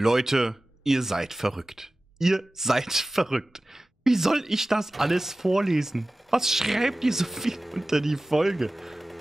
Leute, ihr seid verrückt. Ihr seid verrückt. Wie soll ich das alles vorlesen? Was schreibt ihr so viel unter die Folge?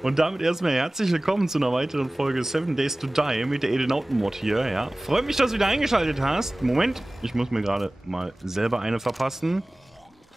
Und damit erstmal herzlich willkommen zu einer weiteren Folge 7 Days to Die mit der Edenauten-Mod hier, ja. Freut mich, dass du wieder eingeschaltet hast. Moment, ich muss mir gerade mal selber eine verpassen.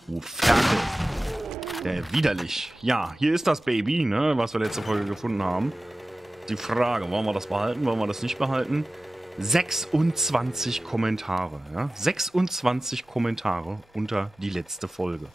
Oh, Ferkel. Ja, widerlich. Ja, hier ist das Baby, ne, was wir letzte Folge gefunden haben. Die Frage, wollen wir das behalten, wollen wir das nicht behalten? 26 Kommentare, ja? 26 Kommentare unter die letzte Folge.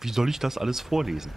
Wie soll ich das alles vorlesen?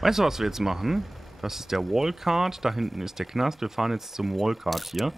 Weißt du, was wir jetzt machen? Das ist der Wallcard, da hinten ist der Knast. Wir fahren jetzt zum Wallcard hier.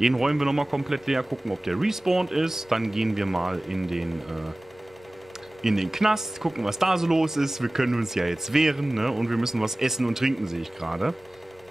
Den räumen wir nochmal komplett leer, gucken, ob der respawned ist. Dann gehen wir mal in den, äh, in den Knast, gucken, was da so los ist. Wir können uns ja jetzt wehren, ne? Und wir müssen was essen und trinken, sehe ich gerade.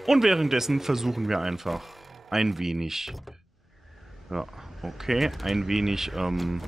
Und währenddessen versuchen wir einfach ein wenig... Ja, okay, ein wenig, ähm,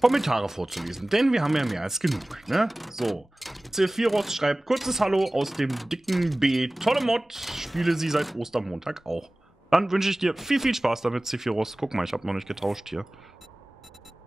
Kommentare vorzulesen, denn wir haben ja mehr als genug, ne? So, Zephyros schreibt kurzes Hallo aus dem dicken B. Tolle Mod, spiele sie seit Ostermontag auch. Dann wünsche ich dir viel, viel Spaß damit, Zephyros. Guck mal, ich habe noch nicht getauscht hier.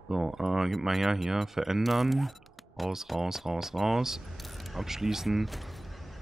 So, äh, gib mal her, hier, verändern. Raus, raus, raus, raus. Abschließen.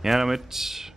Ja, damit.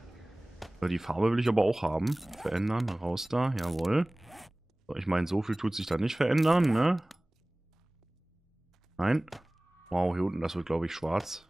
Die Farbe will ich aber auch haben. Verändern, raus da, jawohl. Ich meine, so viel tut sich da nicht verändern, ne? Nein. Wow, hier unten, das wird, glaube ich, schwarz.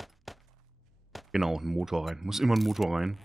Genau, ein Motor rein. Muss immer ein Motor rein.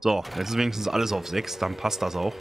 So, jetzt ist wenigstens alles auf 6, dann passt das auch.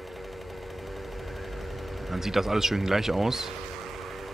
Dann sieht das alles schön gleich aus.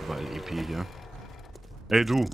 Überall EP hier. Ey, du.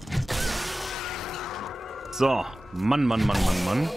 So, Mann, Mann, Mann, Mann, Mann.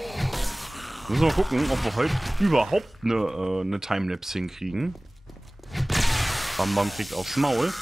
Müssen wir mal gucken, ob wir heute überhaupt eine, äh, eine Timelapse hinkriegen. Bam Bam kriegt aufs Maul.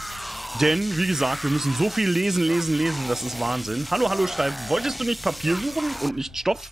Denn, wie gesagt, wir müssen so viel lesen, lesen, lesen, das ist Wahnsinn. Hallo, hallo, schreib, wolltest du nicht Papier suchen und nicht Stoff?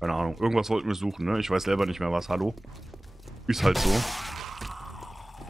Keine Ahnung, irgendwas wollten wir suchen, ne? Ich weiß selber nicht mehr was, hallo. Ist halt so.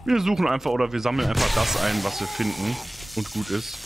Wir suchen einfach oder wir sammeln einfach das ein, was wir finden und gut ist.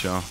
Tja.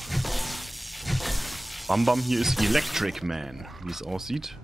Bam Bam, hier ist Electric Man, wie es aussieht.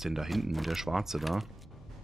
Ist denn da hinten, der Schwarze da?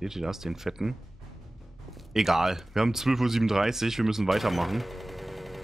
Seht ihr das, den fetten? Egal. Wir haben 12.37 Uhr. Wir müssen weitermachen.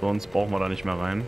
Sonst brauchen wir da nicht mehr rein.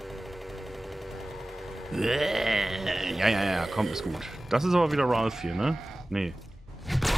Ja, ja, ja. Komm, ist gut. Das ist aber wieder Ralph hier, ne? Nee.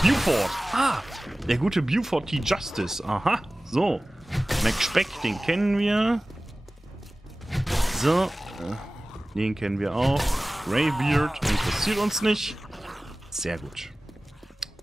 Buford. Ah, der gute Buford T. Justice. Aha. So. McSpeck, den kennen wir. So. Den kennen wir auch. Greybeard interessiert uns nicht. Sehr gut.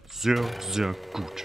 Sehr, sehr gut.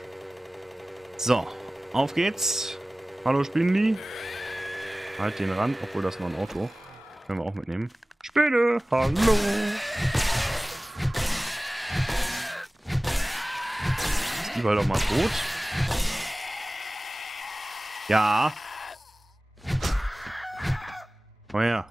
So. Auf geht's. Hallo Spinli. Halt den Rand, obwohl das noch ein Auto. Können wir auch mitnehmen. Spinne, hallo. Ist die bald auch mal tot? Ja. Oh ja.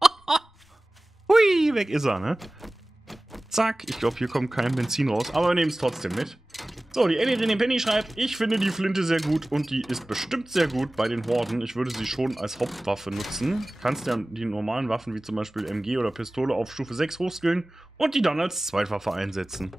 Hui, weg ist er, ne? Zack, ich glaube, hier kommt kein Benzin raus, aber wir nehmen es trotzdem mit. So, die Ellie den Penny schreibt, ich finde die Flinte sehr gut und die ist bestimmt sehr gut bei den Horden. Ich würde sie schon als Hauptwaffe nutzen. Kannst ja die normalen Waffen wie zum Beispiel MG oder Pistole auf Stufe 6 hochskillen und die dann als Zweitwaffe einsetzen.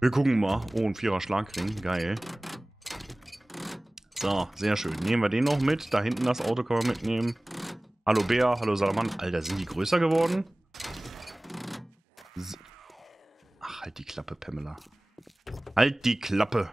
Wir gucken mal. Oh, ein vierer Schlagring. Geil. So, sehr schön. Nehmen wir den noch mit. Da hinten das Auto kann man mitnehmen. Hallo Bär, hallo Salaman. Alter, sind die größer geworden? Halt die Klappe, Pamela. Halt die Klappe.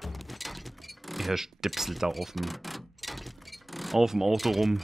Er stipselt da auf dem, auf dem Auto rum.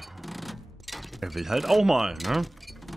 Er will halt auch mal, ne?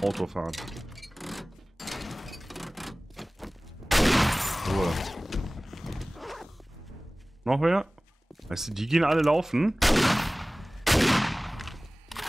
Auto fahren. So. Noch wer? Weißt du, die gehen alle laufen.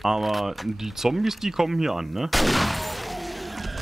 Aber die Zombies, die kommen hier an, ne?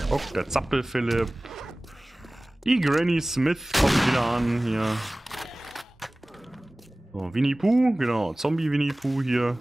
Oh, der Zappel-Philipp. Die Granny Smith kommt wieder an hier. So, Winnie Pooh, genau. Zombie Winnie Pooh hier.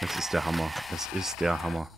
Es ist der Hammer. Es ist der Hammer.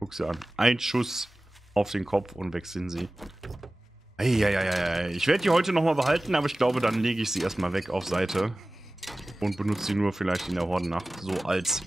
Guck sie an. Ein Schuss auf den Kopf und weg sind sie. Eieieiei. Ich werde die heute nochmal behalten, aber ich glaube, dann lege ich sie erstmal weg auf Seite. Und benutze sie nur vielleicht in der Hordennacht so als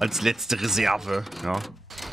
als letzte Reserve, ja.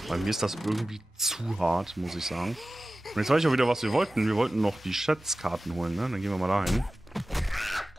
Bei mir ist das irgendwie zu hart, muss ich sagen. Und jetzt weiß ich auch wieder, was wir wollten. Wir wollten noch die Schatzkarten holen, ne? Dann gehen wir mal dahin.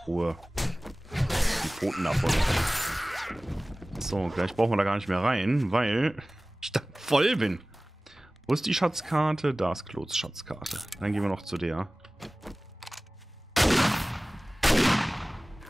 Ruhe. Die Pfoten davon. So, gleich brauchen wir da gar nicht mehr rein, weil ich da voll bin. Wo ist die Schatzkarte? Da ist Klots Schatzkarte. Dann gehen wir noch zu der.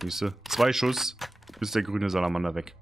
Siehste, zwei Schuss, bis der grüne Salamander weg.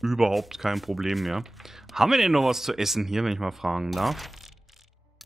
Überhaupt kein Problem mehr. Haben wir denn noch was zu essen hier, wenn ich mal fragen darf?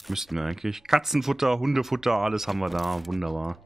Müssten wir eigentlich. Katzenfutter, Hundefutter, alles haben wir da. Wunderbar.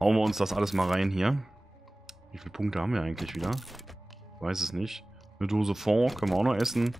Hauen wir uns das alles mal rein hier. Wie viele Punkte haben wir eigentlich wieder? Ich weiß es nicht. Eine Dose Fond können wir auch noch essen.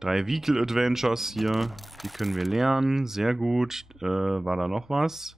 Drei Vehicle Adventures hier. Die können wir lernen. Sehr gut. Äh, war da noch was?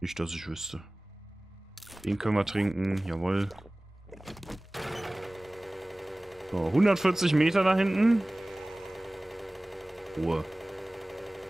Nicht, dass ich wüsste. Den können wir trinken. Jawohl. So, 140 Meter da hinten. Ruhe.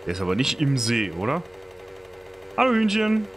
Der ist aber nicht im See, oder? Hallo Hühnchen.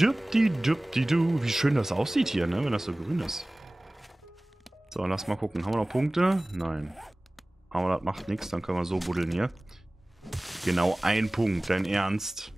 Düpti, düpti, du. Wie schön das aussieht hier, ne? Wenn das so grün ist. So, lass mal gucken. Haben wir noch Punkte? Nein. Aber das macht nichts. Dann können wir so buddeln hier. Genau ein Punkt. Dein Ernst?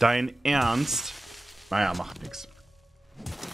Dein Ernst? Naja, macht nichts.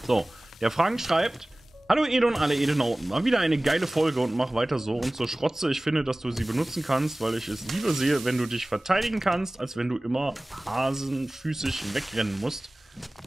So, der Frank schreibt, Hallo Edo und alle Edenauten, mal wieder eine geile Folge und mach weiter so und so Schrotze. Ich finde, dass du sie benutzen kannst, weil ich es lieber sehe, wenn du dich verteidigen kannst, als wenn du immer hasenfüßig wegrennen musst.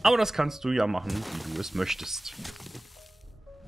Aber das kannst du ja machen, wie du es möchtest.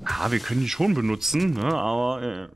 Ah, wir können die schon benutzen, ne? aber äh,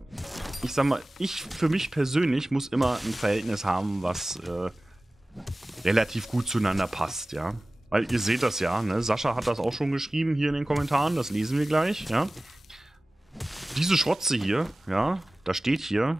ich sag mal, ich für mich persönlich muss immer ein Verhältnis haben, was äh, relativ gut zueinander passt, ja. Weil ihr seht das ja, ne? Sascha hat das auch schon geschrieben hier in den Kommentaren, das lesen wir gleich, ja. Diese Schrotze hier, ja, da steht hier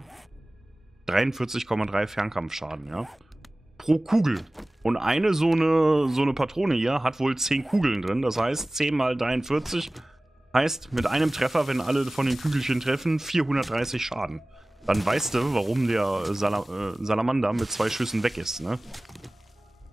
43,3 Fernkampfschaden, ja. Pro Kugel. Und eine so eine, so eine Patrone hier hat wohl 10 Kugeln drin, das heißt 10 mal 43 heißt mit einem Treffer, wenn alle von den Kügelchen treffen, 430 Schaden. Dann weißt du, warum der Sala äh, Salamander mit zwei Schüssen weg ist, ne?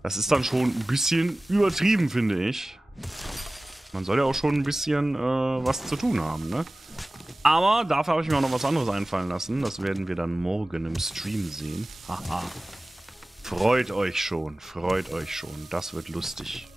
Das ist dann schon ein bisschen übertrieben, finde ich. Man soll ja auch schon ein bisschen äh, was zu tun haben, ne? Aber dafür habe ich mir auch noch was anderes einfallen lassen. Das werden wir dann morgen im Stream sehen. Haha. Freut euch schon, freut euch schon. Das wird lustig.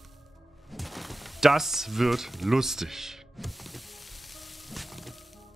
Das wird lustig.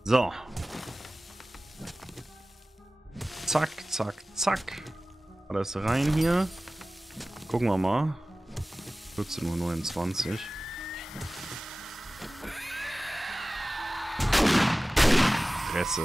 So. Zack, zack, zack. Alles rein hier. Gucken wir mal. 14.29 Uhr. Fresse.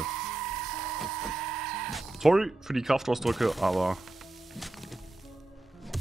Sorry für die Kraftausdrücke, aber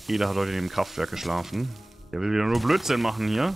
jeder hat heute in dem Kraftwerk geschlafen. Der will wieder nur Blödsinn machen hier.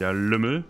Der Lümmel.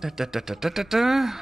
Da, da, da.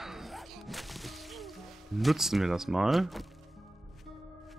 Nutzen wir das mal.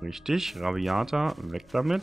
Richtig, Raviata, weg damit.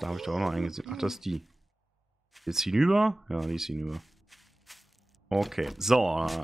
Da habe ich doch auch noch eingesehen. Ach, das ist die. Jetzt hinüber? Ja, die ist hinüber. Okay, so,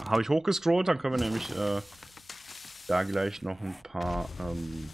habe ich hochgescrollt, dann können wir nämlich äh, da gleich noch ein paar ähm,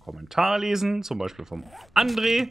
Kommentare lesen, zum Beispiel vom André.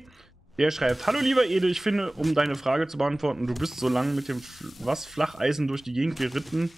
Der schreibt, Hallo lieber Ede, ich finde, um deine Frage zu beantworten, du bist so lange mit dem was Flacheisen durch die Gegend geritten,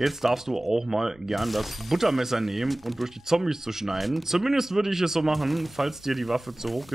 Jetzt darfst du auch mal gern das Buttermesser nehmen und durch die Zombies zu schneiden. Zumindest würde ich es so machen, falls dir die Waffe zu hoch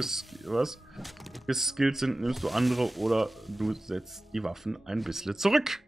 geskillt sind, nimmst du andere oder du setzt die Waffen ein bisschen zurück.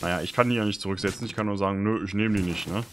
Naja, ich kann die ja nicht zurücksetzen, ich kann nur sagen, nö, ich nehme die nicht, ne?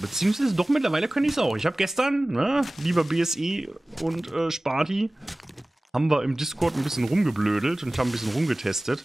Beziehungsweise doch mittlerweile könnte ich es auch. Ich habe gestern, ne, lieber BSI und äh, Sparty, haben wir im Discord ein bisschen rumgeblödelt und haben ein bisschen rumgetestet.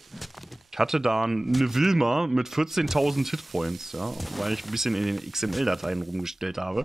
Ich hatte da eine Wilma mit 14.000 Hitpoints, ja, weil ich ein bisschen in den XML-Dateien rumgestellt habe.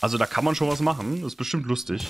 Also da kann man schon was machen. Das ist bestimmt lustig.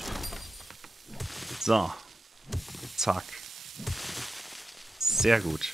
So. Zack. Sehr gut.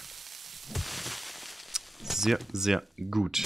Sehr, sehr gut.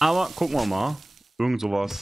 Aber gucken wir mal. Irgend sowas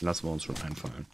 lassen wir uns schon einfallen.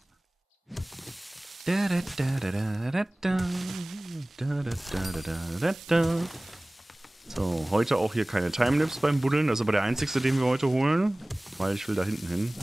So, heute auch hier keine Timelapse beim Buddeln. Das ist aber der einzigste, den wir heute holen. Weil ich will da hinten hin.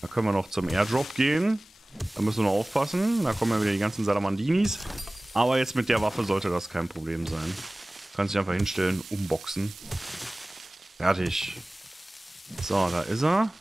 Da können wir noch zum Airdrop gehen. Da müssen wir noch aufpassen. Da kommen ja wieder die ganzen Salamandinis. Aber jetzt mit der Waffe sollte das kein Problem sein. Kannst dich einfach hinstellen, umboxen. Fertig. So, da ist er.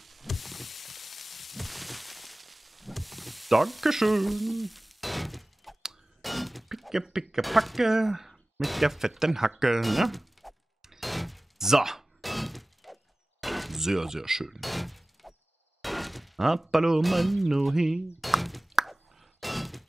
Dankeschön. Picke, picke, packe. Mit der fetten Hacke, ne? So. Sehr, sehr schön. Appalomanohe.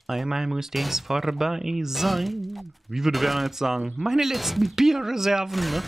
Einmal muss das vorbei sein. Wie würde Werner jetzt sagen? Meine letzten Bierreserven, ne?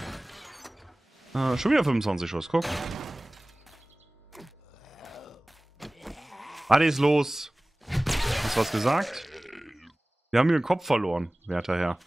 Ah, schon wieder 25 Schuss, guck. Ist los? Du was gesagt? Wir haben hier den Kopf verloren, werter Herr.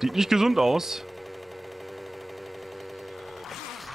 Sieht nicht gesund aus.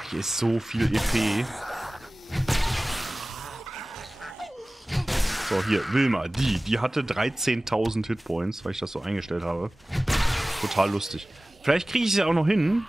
Hier ist so viel EP. So, hier, Wilma, die. Die hatte 13.000 Hitpoints, weil ich das so eingestellt habe. Total lustig. Vielleicht kriege ich sie auch noch hin,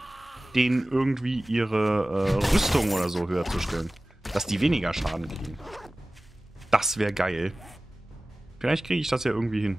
denen irgendwie ihre äh, Rüstung oder so höher zu stellen. Dass die weniger Schaden kriegen. Das wäre geil. Vielleicht kriege ich das ja irgendwie hin.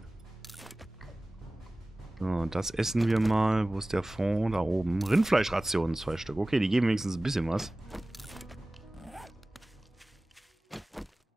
So, das essen wir mal. Wo ist der Fond? Da oben. Rindfleischrationen, zwei Stück. Okay, die geben wenigstens ein bisschen was.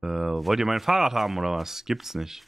Äh, wollt ihr mein Fahrrad haben oder was? Gibt's nicht.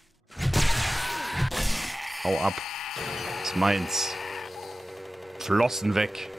Hau ab. Das ist meins. Flossen weg.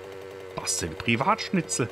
Was sind Privatschnitzel?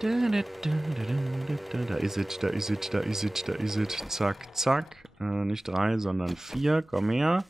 Da ist es, da ist es, da ist es, da ist es. Zack, zack. Äh, nicht drei, sondern vier. Komm her.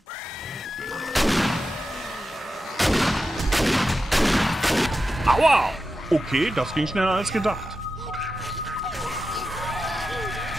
Aua! Okay, das ging schneller als gedacht.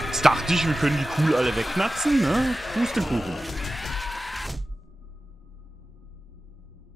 Jetzt dachte ich, wir können die cool alle wegknatzen, ne? Pustekuchen.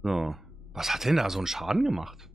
So. Was hat denn da so einen Schaden gemacht?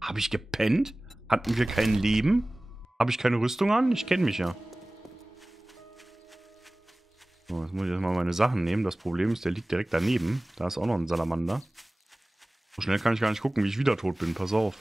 Habe ich gepennt? Hatten wir kein Leben? Habe ich keine Rüstung an? Ich kenne mich ja. So, jetzt muss ich erstmal meine Sachen nehmen. Das Problem ist, der liegt direkt daneben. Da ist auch noch ein Salamander. So schnell kann ich gar nicht gucken, wie ich wieder tot bin. Pass auf.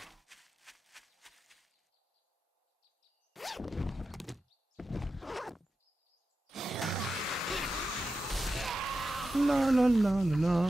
La la la la la.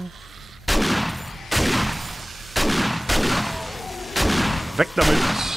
Weg damit!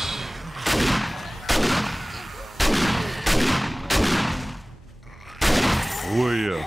Ruhe.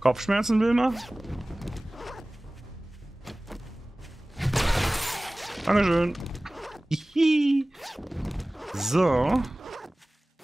Kopfschmerzen, Wilma? Dankeschön. so.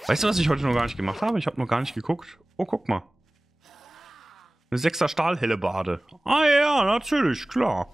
Weißt du, was ich heute noch gar nicht gemacht habe? Ich habe noch gar nicht geguckt. Oh, guck mal. Eine sechster Stahlhelle Bade. Ah ja, natürlich, klar.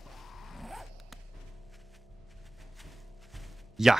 Ja,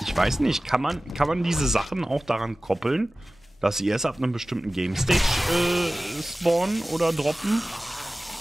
ich weiß nicht, kann man, kann man diese Sachen auch daran koppeln, dass sie erst ab einem bestimmten Game Stage äh, spawnen oder droppen?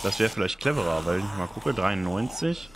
Das wäre vielleicht cleverer, weil ich mal gucke, 93.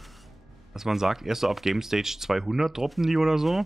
Dass man sagt, erst so ab Game Stage 200 droppen die oder so.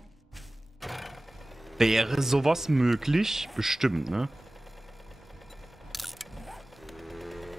Wäre sowas möglich? Bestimmt, ne?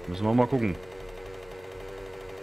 Müssen wir mal gucken.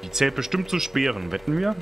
Die zählt bestimmt zu Speeren, wetten wir?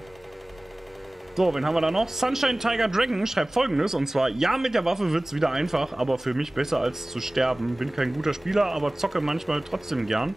So, wen haben wir da noch? Sunshine Tiger Dragon schreibt folgendes, und zwar, ja, mit der Waffe wird es wieder einfach, aber für mich besser als zu sterben. Bin kein guter Spieler, aber zocke manchmal trotzdem gern.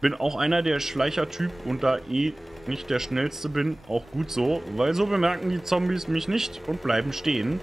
Bin auch einer der Schleicher-Typ und da eh nicht der schnellste bin, auch gut so, weil so bemerken die Zombies mich nicht und bleiben stehen.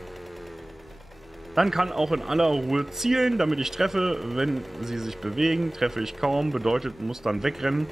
Dann kann auch in aller Ruhe zielen, damit ich treffe. Wenn sie sich bewegen, treffe ich kaum, bedeutet, muss dann wegrennen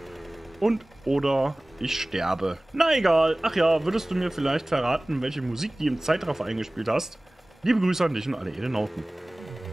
und oder ich sterbe. Na egal. Ach ja, würdest du mir vielleicht verraten, welche Musik die im Zeitraffer eingespielt hast? Liebe Grüße an dich und alle Edenauten.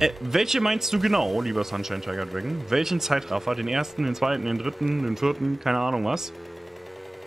Äh, welche meinst du genau, lieber Sunshine Tiger Dragon? Welchen Zeitraffer? Den ersten, den zweiten, den dritten, den vierten, keine Ahnung was?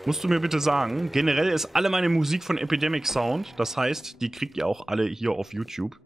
Musst du mir bitte sagen. Generell ist alle meine Musik von Epidemic Sound. Das heißt, die kriegt ihr auch alle hier auf YouTube.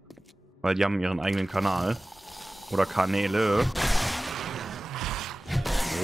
Weil die haben ihren eigenen Kanal. Oder Kanäle.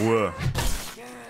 Ruhe.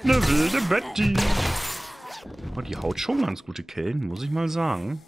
Eine wilde Betty. Oh, die haut schon ganz gute Kellen, muss ich mal sagen.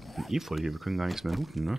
Ich bin eh voll hier, wir können gar nichts mehr looten, ne?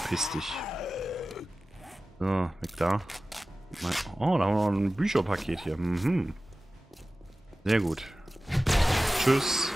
Verpiss dich. So, weg da. Oh, da haben wir noch ein Bücherpaket hier. Mhm. Sehr gut. Tschüss.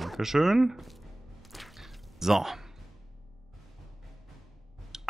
Dankeschön. So.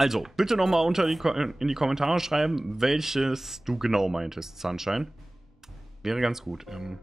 Also, bitte nochmal unter die, in die Kommentare schreiben, welches du genau meintest, Sunshine. Wäre ganz gut. Ähm,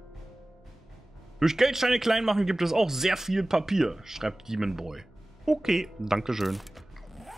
durch Geldsteine klein machen gibt es auch sehr viel Papier, schreibt Demon Boy. Okay, Dankeschön.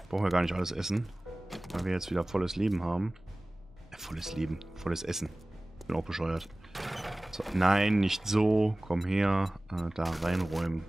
Brauchen wir gar nicht alles essen, weil wir jetzt wieder volles Leben haben. Äh, volles Leben, volles Essen. Bin auch bescheuert. So, nein, nicht so. Komm her, äh, da reinräumen.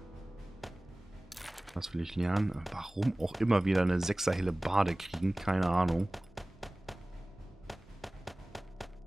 Was will ich lernen? Warum auch immer wieder eine sechserhelle Bade kriegen? Keine Ahnung.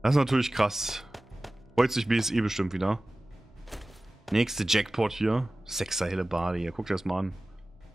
Das ist natürlich krass. Freut sich BSE bestimmt wieder. Nächste Jackpot hier. Sechserhelle Bade hier. Guckt das mal an.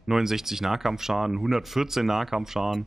69 Nahkampfschaden, 114 Nahkampfschaden.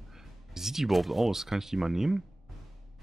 Wie sieht die überhaupt aus? Kann ich die mal nehmen?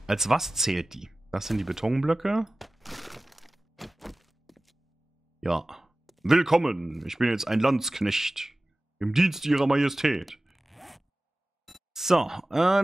Als was zählt die? Das sind die Betonblöcke. Ja. Willkommen. Ich bin jetzt ein Landsknecht. Im Dienst ihrer Majestät. So. Uh,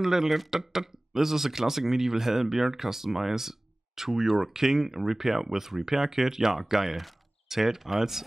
this is a classic medieval Hellbeard customized to your king. Repair with Repair Kit. Ja, geil. Zählt als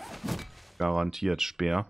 garantiert Speer.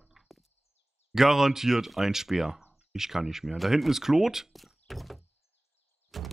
Garantiert ein Speer. Ich kann nicht mehr. Da hinten ist Claude.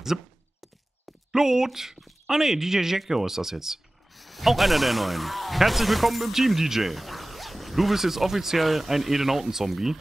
Zip. Claude. Ah ne, DJ Jacko ist das jetzt. Auch einer der neuen. Herzlich willkommen im Team, DJ. Du bist jetzt offiziell ein Edenauten-Zombie.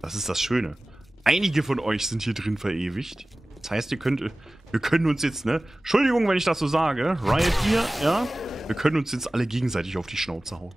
Das ist das Schöne. Einige von euch sind hier drin verewigt. Das heißt, ihr könnt, wir können uns jetzt, ne? Entschuldigung, wenn ich das so sage. Riot hier, ja? Wir können uns jetzt alle gegenseitig auf die Schnauze hauen.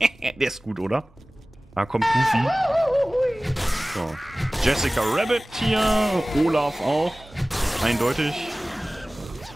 Der ist gut, oder? Da kommt Goofy. So. Jessica Rabbit hier. Olaf auch. Eindeutig.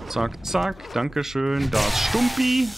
Zack, zack. Dankeschön. Da ist Stumpi.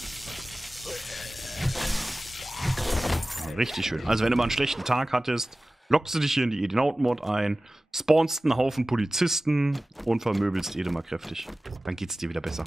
Richtig schön. Also wenn du mal einen schlechten Tag hattest, lockst du dich hier in die Edenauten-Mod ein, spawnst einen Haufen Polizisten und vermöbelst Ede mal kräftig. Dann geht's dir wieder besser.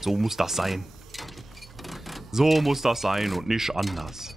So muss das sein. So muss das sein und nicht anders.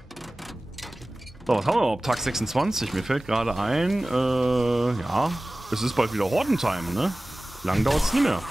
So, was haben wir überhaupt? Tag 26. Mir fällt gerade ein, äh, ja, es ist bald wieder Hordentime, ne? Lang dauert's nicht mehr.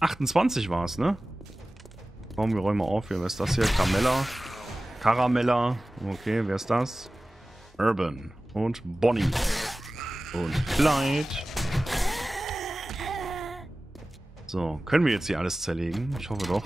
28 war es, ne? Komm, wir räumen auf hier. Wer ist das hier? Carmella. Caramella. Okay, wer ist das? Urban. Und Bonnie. Und Clyde. So, können wir jetzt hier alles zerlegen? Ich hoffe doch.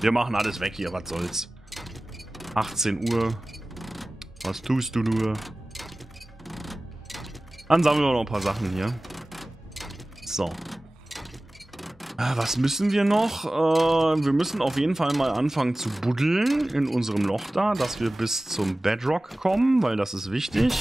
Wir machen alles weg hier, was soll's. 18 Uhr. Was tust du nur? Dann sammeln wir noch ein paar Sachen hier. So. Ah, was müssen wir noch? Äh, wir müssen auf jeden Fall mal anfangen zu buddeln in unserem Loch da, dass wir bis zum Bedrock kommen, weil das ist wichtig.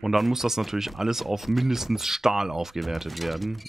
Und dann muss das natürlich alles auf mindestens Stahl aufgewertet werden.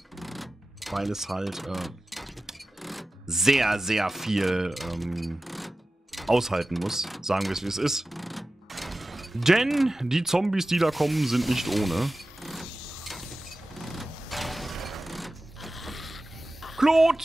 Weil es halt äh, sehr, sehr viel ähm, aushalten muss. Sagen wir es, wie es ist. Denn die Zombies, die da kommen, sind nicht ohne. Claude!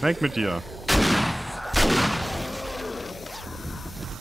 Weg mit dir.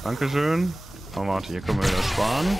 Dankeschön. Oh, warte, hier können wir wieder sparen.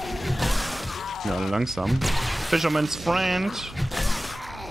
Ja, langsam. Fisherman's Friend.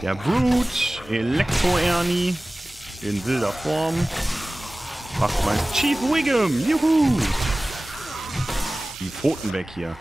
Der Brute. Elektro-Ernie. In wilder Form. Macht mein Chief Wiggum. Juhu. Die Pfoten weg hier.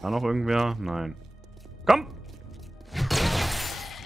Da noch irgendwer? Nein.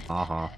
Aha.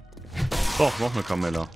Doch, noch eine Kamella.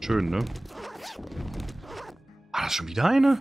Schön, ne? War das schon wieder eine?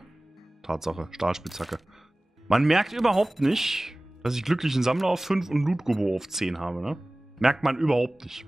Tatsache, Stahlspitzhacke. Man merkt überhaupt nicht, dass ich glücklichen Sammler auf 5 und Lootgobo auf 10 habe, ne? Merkt man überhaupt nicht.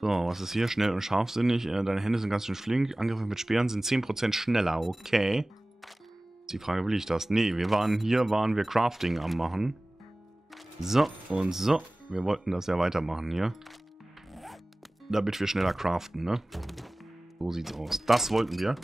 So, was ist hier? Schnell und scharfsinnig. Äh, deine Hände sind ganz schön flink. Angriffe mit Speeren sind 10% schneller. Okay. Ist die Frage, will ich das? Nee, wir waren hier, waren wir Crafting am machen. So, und so. Wir wollten das ja weitermachen hier. Damit wir schneller craften, ne? So sieht's aus. Das wollten wir.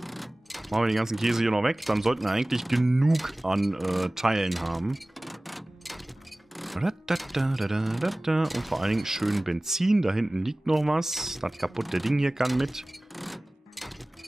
Machen wir den ganzen Käse hier noch weg. Dann sollten wir eigentlich genug an äh, Teilen haben. Und vor allen Dingen schön Benzin. Da hinten liegt noch was. Das kaputte Ding hier kann mit.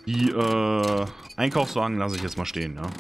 Die äh, Einkaufswagen lasse ich jetzt mal stehen, ja.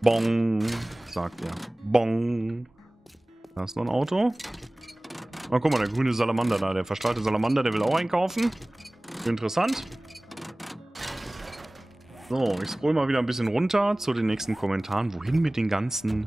Bong, sagt er. Bong. Da ist noch ein Auto. Na, guck mal, der grüne Salamander da. Der verstrahlte Salamander, der will auch einkaufen. Interessant. So, ich scroll mal wieder ein bisschen runter zu den nächsten Kommentaren. Wohin mit den ganzen...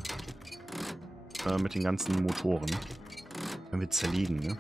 Äh, mit den ganzen Motoren? Wenn wir zerlegen, ne?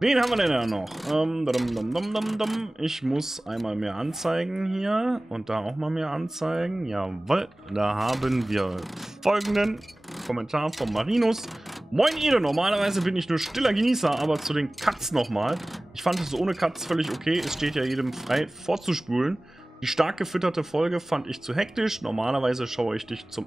Wen haben wir denn da noch? Ähm, dum, dum, dum, ich muss einmal mehr anzeigen hier. Und da auch mal mehr anzeigen. Jawohl. Da haben wir folgenden Kommentar von Marinus. Moin Ede, normalerweise bin ich nur stiller Genießer, aber zu den Cuts nochmal. Ich fand es ohne Cuts völlig okay. Es steht ja jedem frei vorzuspulen. Die stark gefütterte Folge fand ich zu hektisch. Normalerweise schaue ich dich zum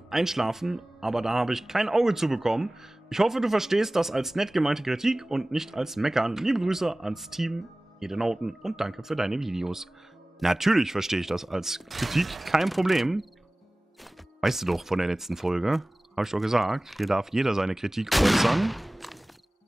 Einschlafen, aber da habe ich kein Auge zu bekommen. Ich hoffe, du verstehst das als nett gemeinte Kritik und nicht als Meckern. Liebe Grüße ans Team Edenauten und danke für deine Videos. Natürlich verstehe ich das als Kritik, kein Problem. Weißt du doch von der letzten Folge. Habe ich doch gesagt. Hier darf jeder seine Kritik äußern.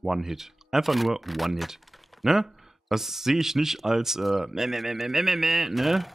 One-Hit. Einfach nur One-Hit. Ne? Das sehe ich nicht als, äh, ne?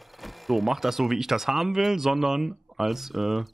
So, mach das so, wie ich das haben will, sondern als, äh,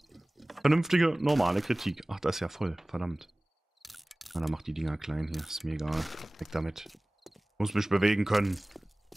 vernünftige, normale Kritik. Ach, das ist ja voll. Verdammt. Na, dann macht die Dinger klein hier. Ist mir egal. Weg damit. Muss mich bewegen können.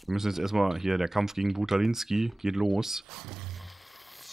Wir müssen jetzt erstmal hier, der Kampf gegen Butalinski geht los.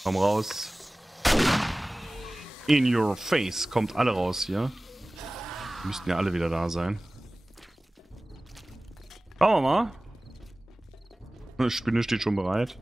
Komm raus. In your face. Kommt alle raus hier. Müssten ja alle wieder da sein. Schauen wir mal. Eine Spinne steht schon bereit.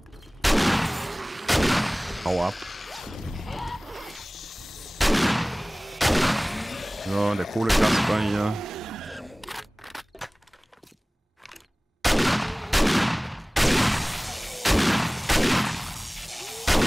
Hau ab. So, der Kohlekasper hier.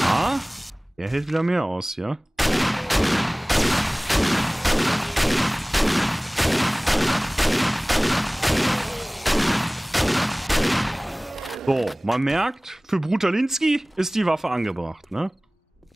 Ah, er hält wieder mehr aus, ja? So, man merkt, für Brutalinski ist die Waffe angebracht, ne?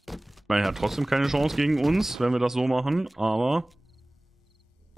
Ich meine, er hat trotzdem keine Chance gegen uns, wenn wir das so machen, aber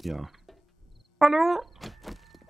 ja. Hallo?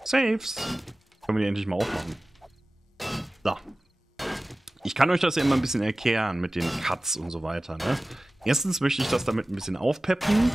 Saves. Können wir die endlich mal aufmachen. So. Ich kann euch das ja immer ein bisschen erklären mit den Cuts und so weiter. Ne? Erstens möchte ich das damit ein bisschen aufpeppen.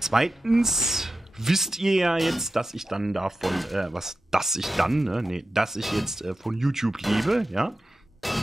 Zweitens wisst ihr ja jetzt, dass ich dann davon, äh, was, dass ich dann, ne, nee, dass ich jetzt äh, von YouTube lebe, ja.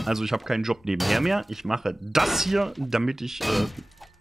Also ich habe keinen Job nebenher mehr. Ich mache das hier, damit ich, äh,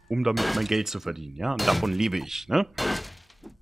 um damit mein Geld zu verdienen, ja. Und davon lebe ich, ne.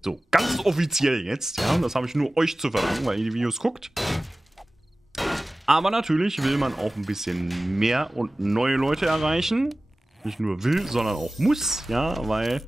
So, ganz offiziell jetzt, ja. Das habe ich nur euch zu verdanken, weil ihr die Videos guckt. Aber natürlich will man auch ein bisschen mehr und neue Leute erreichen. Nicht nur will, sondern auch muss, ja, weil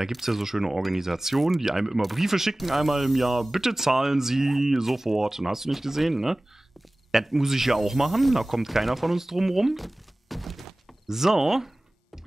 da gibt es ja so schöne Organisationen, die einem immer Briefe schicken, einmal im Jahr. Bitte zahlen Sie sofort. Und hast du nicht gesehen, ne? Das muss ich ja auch machen. Da kommt keiner von uns drum rum. So.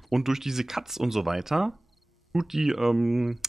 Und durch diese Cuts und so weiter tut die ähm,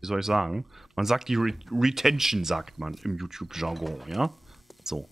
wie soll ich sagen? Man sagt die Re Retention, sagt man im YouTube-Jargon, ja? So.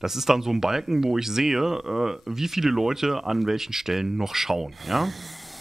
Das ist dann so ein Balken, wo ich sehe, äh, wie viele Leute an welchen Stellen noch schauen, ja?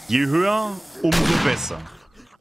Je höher, umso besser.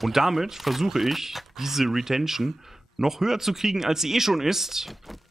Und damit versuche ich, diese Retention noch höher zu kriegen, als sie eh schon ist,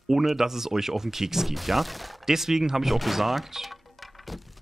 ohne dass es euch auf den Keks geht, ja? Deswegen habe ich auch gesagt,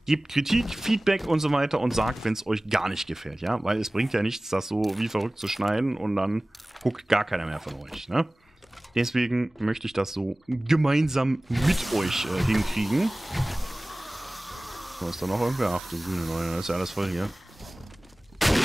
gebt Kritik, Feedback und so weiter und sagt, wenn es euch gar nicht gefällt, ja? Weil es bringt ja nichts, das so wie verrückt zu schneiden und dann guckt gar keiner mehr von euch, ne? Deswegen möchte ich das so gemeinsam mit euch äh, hinkriegen. So, ist da noch irgendwer? Ach du grüne das ist ja alles voll hier.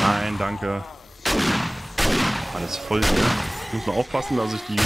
Nein, danke. Alles voll hier. Ich muss nur aufpassen, dass ich die...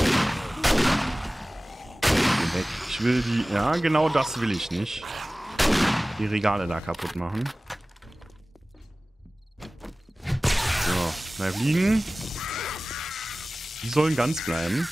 Weg. Ich will die... Ja, genau das will ich nicht die Regale da kaputt machen. So, bleib liegen. Die sollen ganz bleiben.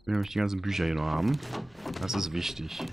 Ich will nämlich die ganzen Bücher hier noch haben. Das ist wichtig.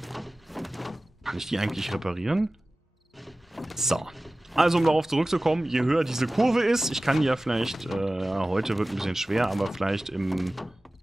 Kann ich die eigentlich reparieren? So. Also, um darauf zurückzukommen, je höher diese Kurve ist, ich kann ja vielleicht, äh, heute wird ein bisschen schwer, aber vielleicht im,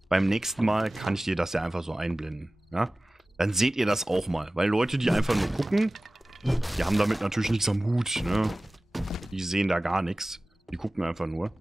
beim nächsten Mal kann ich dir das ja einfach so einblenden. Ja? dann seht ihr das auch mal. Weil Leute, die einfach nur gucken, die haben damit natürlich nichts am Hut, ne? Die sehen da gar nichts. Die gucken einfach nur.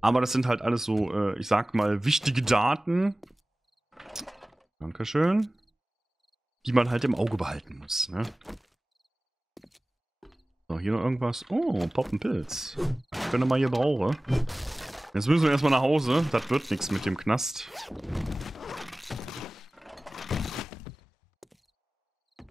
Aber das sind halt alles so, äh, ich sag mal, wichtige Daten. Dankeschön. Die man halt im Auge behalten muss, ne? So, hier noch irgendwas. Oh, Poppenpilz. Ich könnte mal hier brauche. Jetzt müssen wir erstmal nach Hause. Das wird nichts mit dem Knast.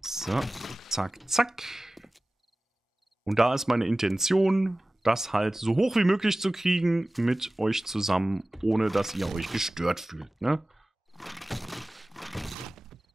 So, zack, zack. Und da ist meine Intention, das halt so hoch wie möglich zu kriegen mit euch zusammen, ohne dass ihr euch gestört fühlt. Ne?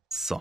So.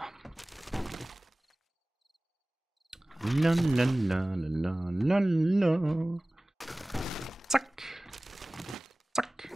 Lalalala. Zack. Zack.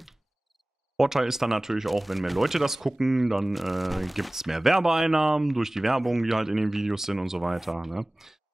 Vorteil ist dann natürlich auch, wenn mehr Leute das gucken, dann äh, gibt es mehr Werbeeinnahmen durch die Werbung, die halt in den Videos sind und so weiter. Ne?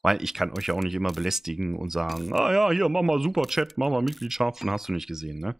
Weil ich kann euch ja auch nicht immer belästigen und sagen, ah ja, hier, mach mal Superchat, mach mal Mitgliedschaften, hast du nicht gesehen, ne?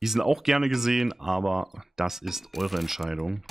Die sind auch gerne gesehen, aber das ist eure Entscheidung.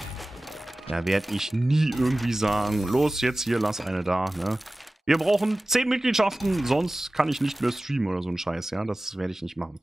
Da werde ich nie irgendwie sagen, los, jetzt hier, lass eine da, ne? Wir brauchen 10 Mitgliedschaften, sonst kann ich nicht mehr streamen oder so ein Scheiß, ja? Das werde ich nicht machen.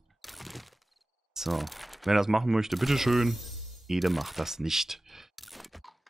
So, wer das machen möchte, bitteschön. Jede macht das nicht.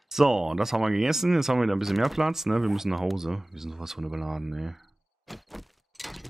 So, das haben wir gegessen. Jetzt haben wir wieder ein bisschen mehr Platz, ne? Wir müssen nach Hause. Wir sind sowas von überladen, ey.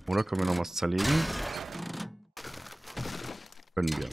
Oder können wir noch was zerlegen? Können wir.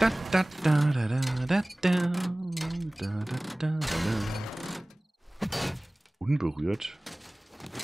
Da, da, da, da, da, da, da, da, da, da, da. Unberührt.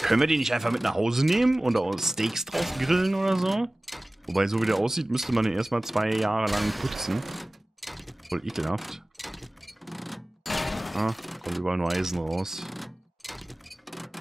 Können wir den nicht einfach mit nach Hause nehmen und auch Steaks drauf grillen oder so? Wobei, so wie der aussieht, müsste man den erstmal zwei Jahre lang putzen. Voll ekelhaft. Ah, kommt überall nur Eisen raus.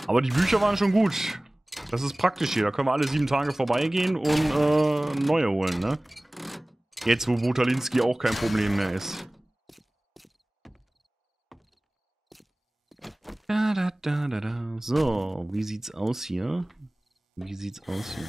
Aber die Bücher waren schon gut. Das ist praktisch hier. Da können wir alle sieben Tage vorbeigehen und äh, neue holen, ne? Jetzt, wo Botalinski auch kein Problem mehr ist. Da, da, da. So, wie sieht's aus hier? Wie sieht's aus hier?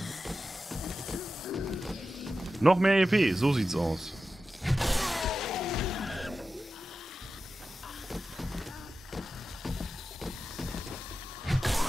Noch mehr EP, so sieht's aus.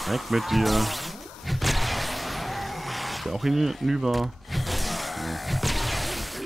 Weg mit dir. Ist der auch hinüber?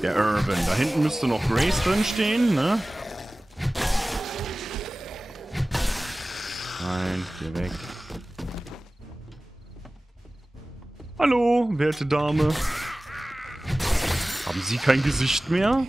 Der Urban. Da hinten müsste noch Grace drin stehen, ne? Nein, geh weg. Hallo, werte Dame. Haben Sie kein Gesicht mehr?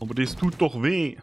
Aber das tut doch weh.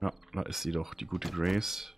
Ja, da ist sie doch, die gute Grace.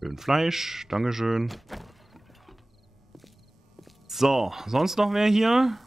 Schön Fleisch, Dankeschön. So, sonst noch wer hier?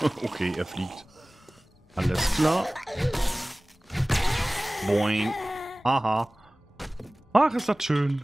okay, er fliegt. Alles klar. Boing. Aha. Ach, ist das schön.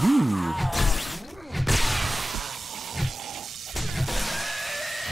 Hm.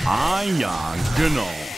Ah ja, genau.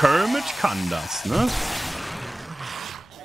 Kermit kann das, ne?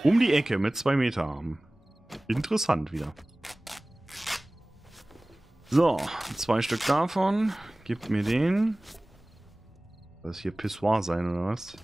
Um die Ecke mit zwei Meter haben. Interessant wieder. So, zwei Stück davon. Gib mir den. Soll das hier Pissoir sein oder was?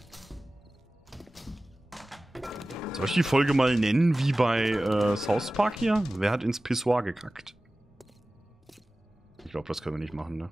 Soll ich die Folge mal nennen wie bei äh, South Park hier? Wer hat ins Pissoir gekackt? Ich glaube, das können wir nicht machen, ne?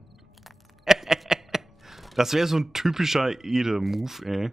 Das wäre so ein typischer Ede-Move, ey.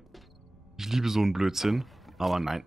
Ich liebe so einen Blödsinn. Aber nein.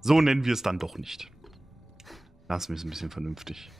So nennen wir es dann doch nicht. Das ist ein bisschen vernünftig.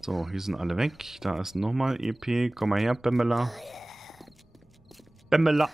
So, hier sind alle weg. Da ist nochmal EP. Komm mal her, Pamela. Bämmela.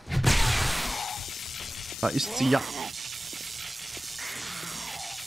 Da ist sie ja.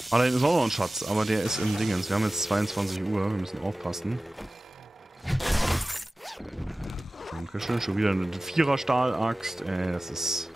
Ah, da ist auch noch ein Schatz, aber der ist im Dingens. Wir haben jetzt 22 Uhr, wir müssen aufpassen. Dankeschön, schon wieder eine Vierer-Stahlaxt. Ey, das ist...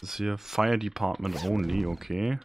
Das ist hier Fire Department Only, okay.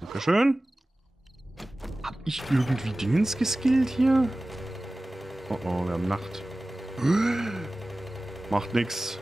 Dankeschön. Hab ich irgendwie Dingens geskillt hier? Oh oh, wir haben Nacht. Macht nix.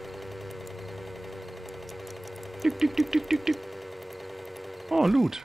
Dick, dick, dick, dick, dick, dick. Oh, Loot.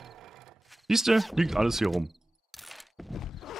Siehste, liegt alles hier rum.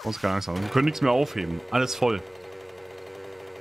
Angst haben. Wir können nichts mehr aufheben. Alles voll.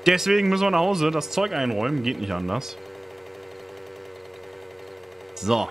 Deswegen müssen wir nach Hause das Zeug einräumen. Geht nicht anders. So.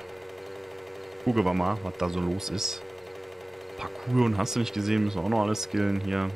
Gucken wir mal, was da so los ist. Parkour und hast du nicht gesehen, müssen wir auch noch alles skillen hier.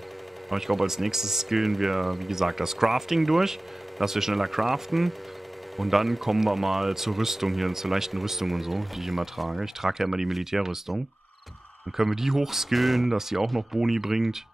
Aber ich glaube, als nächstes skillen wir, wie gesagt, das Crafting durch. Dass wir schneller craften. Und dann kommen wir mal zur Rüstung hier, zur leichten Rüstung und so, die ich immer trage. Ich trage ja immer die Militärrüstung. Dann können wir die hochskillen, dass die auch noch Boni bringt.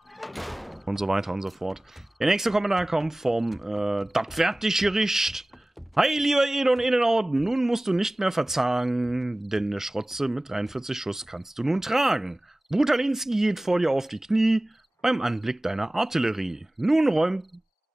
Und so weiter und so fort. Der nächste Kommentar kommt vom äh, Fertiggericht. Hi, lieber Ede und Edenauten. Nun musst du nicht mehr verzagen, denn eine Schrotze mit 43 Schuss kannst du nun tragen. Brutalinski geht vor dir auf die Knie beim Anblick deiner Artillerie. Nun räumt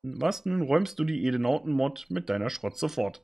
was? Nun räumst du die Edenauten-Mod mit deiner Schrotze fort.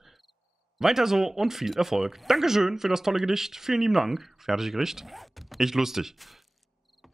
Weiter so und viel Erfolg. Dankeschön für das tolle Gedicht. Vielen lieben Dank. Fertig Gericht. Echt lustig.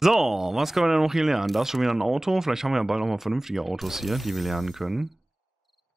So, was können wir denn noch hier lernen? Da ist schon wieder ein Auto. Vielleicht haben wir ja bald noch mal vernünftige Autos hier, die wir lernen können.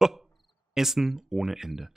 Oh, Essen ohne Ende.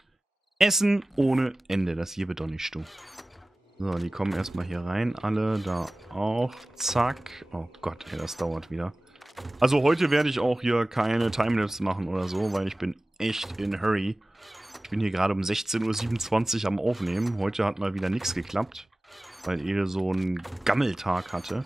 Essen ohne Ende. Das hier wird doch nicht du. So, die kommen erstmal hier rein. Alle da auch. Zack. Oh Gott, ey, das dauert wieder. Also heute werde ich auch hier keine Timelapse machen oder so, weil ich bin echt in Hurry. Ich bin hier gerade um 16.27 Uhr am Aufnehmen. Heute hat mal wieder nichts geklappt, weil Ede so einen Gammeltag hatte.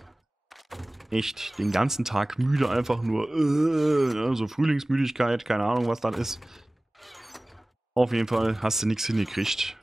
Echt den ganzen Tag müde, einfach nur äh, so Frühlingsmüdigkeit, keine Ahnung, was das ist. Auf jeden Fall hast du nichts hingekriegt.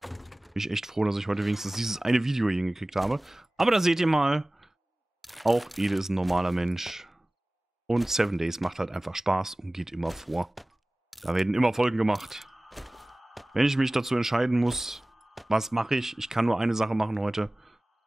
Bin ich echt froh, dass ich heute wenigstens dieses eine Video hingekriegt habe. Aber da seht ihr mal, auch Ede ist ein normaler Mensch. Und Seven Days macht halt einfach Spaß und geht immer vor. Da werden immer Folgen gemacht. Wenn ich mich dazu entscheiden muss, was mache ich, ich kann nur eine Sache machen heute,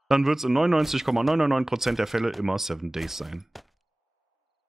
dann wird es in 99,999% der Fälle immer Seven Days sein.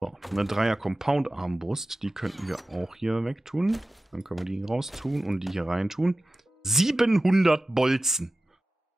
So, eine Dreier Compound Armbrust, die könnten wir auch hier wegtun. Dann können wir die raustun und die hier reintun. 700 Bolzen.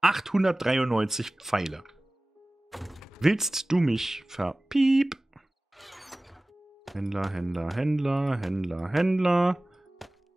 893 Pfeile. Willst du mich verpiep? Händler, Händler, Händler, Händler, Händler.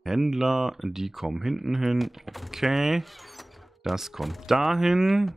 Händler, die kommen hinten hin. Okay. Das kommt dahin.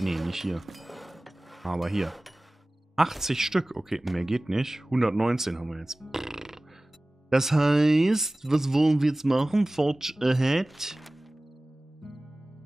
Nee, nicht hier. Aber hier. 80 Stück. Okay, mehr geht nicht. 119 haben wir jetzt. Das heißt, was wollen wir jetzt machen? Forge ahead.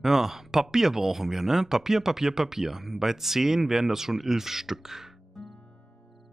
Ja, Papier brauchen wir, ne? Papier, Papier, Papier. Bei 10 wären das schon 11 Stück.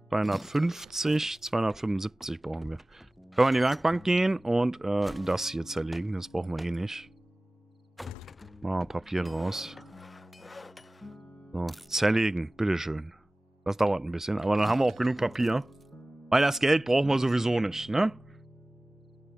250, 275 brauchen wir. Können wir in die Werkbank gehen und äh, das hier zerlegen. Das brauchen wir eh nicht. Mal Papier draus. So, zerlegen, bitteschön. Das dauert ein bisschen, aber dann haben wir auch genug Papier. Weil das Geld brauchen wir sowieso nicht, ne?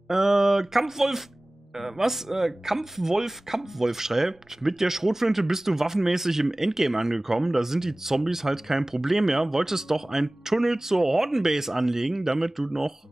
Äh, Kampfwolf äh, was? Äh, Kampfwolf, Kampfwolf schreibt, mit der Schrotflinte bist du waffenmäßig im Endgame angekommen, da sind die Zombies halt kein Problem mehr. Wolltest doch einen Tunnel zur Hordenbase anlegen, damit du noch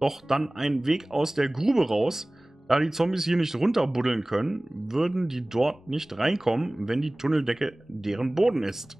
doch dann einen Weg aus der Grube raus. Da die Zombies hier nicht runterbuddeln können, würden die dort nicht reinkommen, wenn die Tunneldecke deren Boden ist.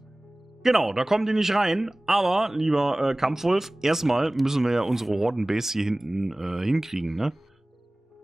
Genau, da kommen die nicht rein, aber, lieber äh, Kampfwolf, erstmal müssen wir ja unsere Hordenbase hier hinten äh, hinkriegen, ne?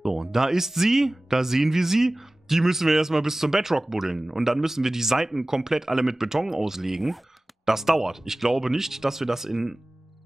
So, da ist sie, da sehen wir sie. Die müssen wir erstmal bis zum Bedrock buddeln. Und dann müssen wir die Seiten komplett alle mit Beton auslegen. Das dauert. Ich glaube nicht, dass wir das in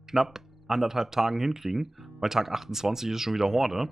knapp anderthalb Tagen hinkriegen. Weil Tag 28 ist schon wieder Horde.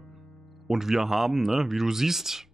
Und wir haben, ne, wie du siehst,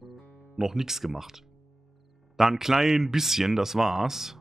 noch nichts gemacht. Da ein klein bisschen, das war's.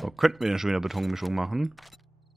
So, könnten wir denn schon wieder Betonmischung machen?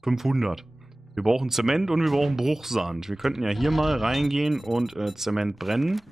500. Wir brauchen Zement und wir brauchen Bruchsand. Wir könnten ja hier mal reingehen und äh, Zement brennen.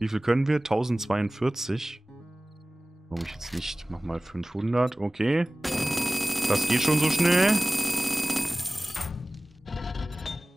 Wie viel können wir? 1042. Warum ich jetzt nicht? Mach mal 500. Okay. Das geht schon so schnell.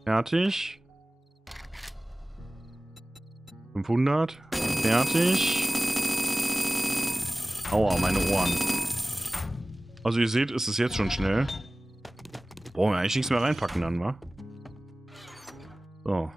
Fertig. 500. Fertig. Aua, meine Ohren. Also ihr seht, ist es jetzt schon schnell. Brauchen wir eigentlich nichts mehr reinpacken dann, wa? So.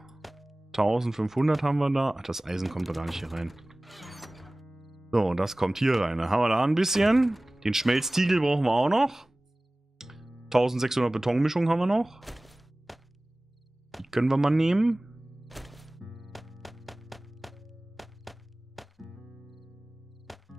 1500 haben wir da. Ach, das Eisen kommt da gar nicht hier rein. So, das kommt hier rein. Dann haben wir da ein bisschen. Den Schmelztiegel brauchen wir auch noch. 1600 Betonmischung haben wir noch. Die können wir mal nehmen.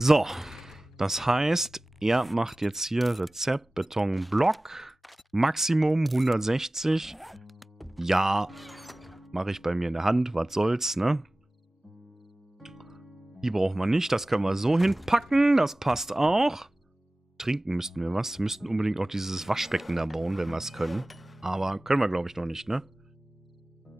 So. Das heißt, er macht jetzt hier Rezept Betonblock. Maximum 160. Ja, mache ich bei mir in der Hand. Was soll's, ne? Die brauchen wir nicht. Das können wir so hinpacken. Das passt auch. Trinken müssten wir was. Wir müssten unbedingt auch dieses Waschbecken da bauen, wenn wir es können. Aber können wir, glaube ich, noch nicht, ne?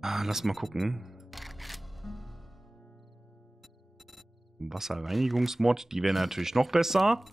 Ah, lass mal gucken. Wasserreinigungsmod, die wäre natürlich noch besser.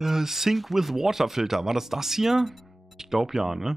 Äh, Sync with Water Filter, war das das hier? Ich glaube ja, ne?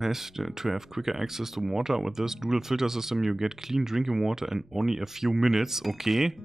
Has to have quicker access to water. With this dual filter system you get clean drinking water in only a few minutes. Okay.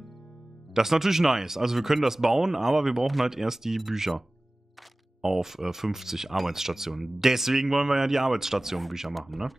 Das ist natürlich nice. Also wir können das bauen, aber wir brauchen halt erst die Bücher. Auf äh, 50 Arbeitsstationen. Deswegen wollen wir ja die Arbeitsstationen-Bücher machen, ne?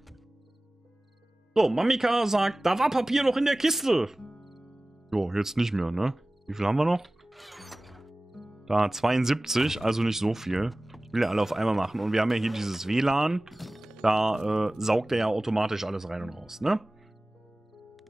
So, Mamika sagt, da war Papier noch in der Kiste. Jo, jetzt nicht mehr, ne? Wie viel haben wir noch? Da, 72, also nicht so viel. Ich will ja alle auf einmal machen. Und wir haben ja hier dieses WLAN. Da äh, saugt er ja automatisch alles rein und raus, ne?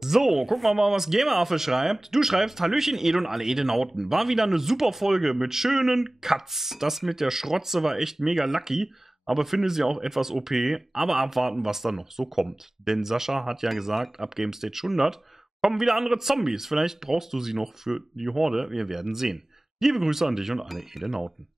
So, gucken wir mal, was Gameraffe schreibt. Du schreibst, Hallöchen Ed und alle Edenauten. War wieder eine super Folge mit schönen Cuts. Das mit der Schrotze war echt mega lucky, aber finde sie auch etwas OP. Aber abwarten, was da noch so kommt. Denn Sascha hat ja gesagt, ab Game Stage 100 kommen wieder andere Zombies. Vielleicht brauchst du sie noch für die Horde. Wir werden sehen. Liebe Grüße an dich und alle Edenauten.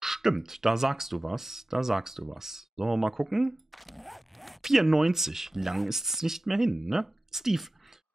Stimmt, da sagst du was. Da sagst du was. Sollen wir mal gucken? 94. Lang ist es nicht mehr hin, ne? Steve.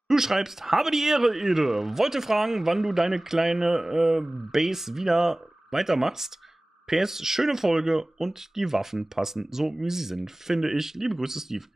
Du schreibst, habe die Ehre, Ede. Wollte fragen, wann du deine kleine äh, Base wieder weitermachst. PS, schöne Folge und die Waffen passen so, wie sie sind, finde ich. Liebe Grüße, Steve.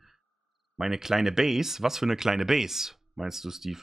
Meine kleine Base? Was für eine kleine Base, meinst du, Steve?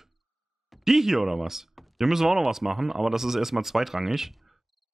Die hier oder was? Hier müssen wir auch noch was machen, aber das ist erstmal zweitrangig.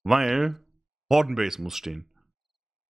Weil Hordenbase muss stehen.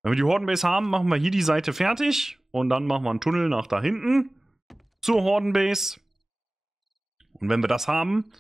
Wenn wir die Hordenbase haben, machen wir hier die Seite fertig und dann machen wir einen Tunnel nach da hinten zur Hordenbase. Und wenn wir das haben,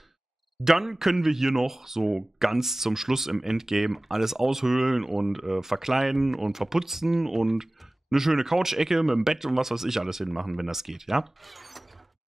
dann können wir hier noch so ganz zum Schluss im Endgame alles aushöhlen und äh, verkleiden und verputzen und eine schöne Couch-Ecke mit dem Bett und was weiß ich alles hinmachen, wenn das geht, ja?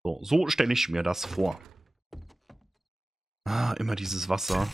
So, so stelle ich mir das vor. Ah, immer dieses Wasser.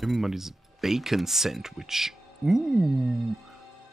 Immer dieses Bacon-Sandwich. Uh,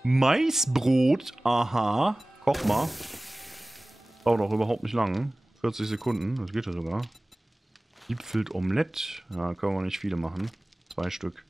Maisbrot. Aha. Koch mal. Dauert auch überhaupt nicht lang. 40 Sekunden, das geht ja sogar. Deepfilled Omelette. Ja, können wir nicht viele machen. Zwei Stück.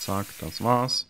Zack, das war's.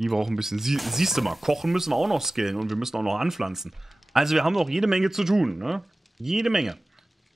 Die brauchen ein bisschen... Sie siehst du mal, kochen müssen wir auch noch skillen und wir müssen auch noch anpflanzen. Also wir haben noch jede Menge zu tun, ne? Jede Menge.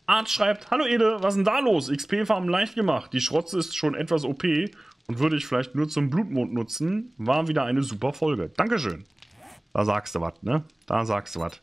Art schreibt, Hallo Ede, was ist denn da los? XP-Farmen leicht gemacht. Die Schrotze ist schon etwas OP und würde ich vielleicht nur zum Blutmond nutzen. War wieder eine super Folge. Dankeschön. Da sagst du was, ne? Da sagst du was.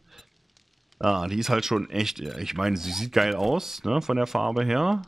Ah, die ist halt schon echt, ich meine, sie sieht geil aus, ne, von der Farbe her.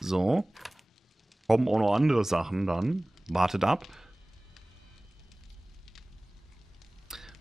So. Kommen auch noch andere Sachen dann. Wartet ab.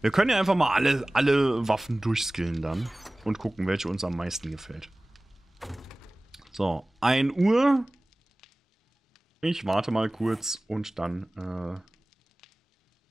Wir können ja einfach mal alle, alle Waffen durchskillen dann. Und gucken, welche uns am meisten gefällt. So, 1 Uhr. Ich warte mal kurz und dann äh,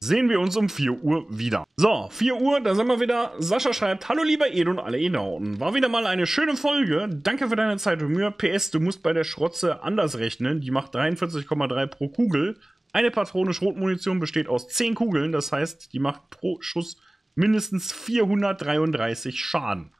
sehen wir uns um 4 Uhr wieder. So, 4 Uhr, da sind wir wieder. Sascha schreibt, Hallo lieber Ed und alle Edauten. War wieder mal eine schöne Folge. Danke für deine Zeit und Mühe. PS, du musst bei der Schrotze anders rechnen. Die macht 43,3 pro Kugel. Eine Patrone Schrotmunition besteht aus 10 Kugeln. Das heißt, die macht pro Schuss mindestens 433 Schaden.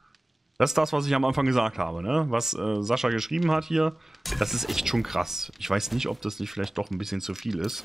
Das ist das, was ich am Anfang gesagt habe, ne? Was äh, Sascha geschrieben hat hier. Das ist echt schon krass. Ich weiß nicht, ob das nicht vielleicht doch ein bisschen zu viel ist.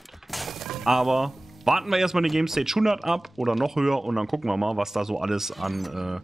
Aber warten wir erstmal den Game Stage 100 ab oder noch höher und dann gucken wir mal, was da so alles an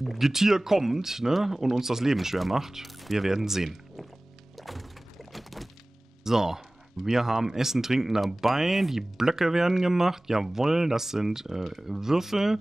äh, Getier kommt, ne? Und uns das Leben schwer macht. Wir werden sehen. So, wir haben Essen, Trinken dabei. Die Blöcke werden gemacht. Jawohl, das sind äh, Würfel.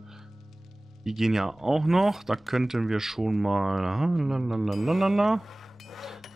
Die gehen ja auch noch. Da könnten wir schon mal lalalala,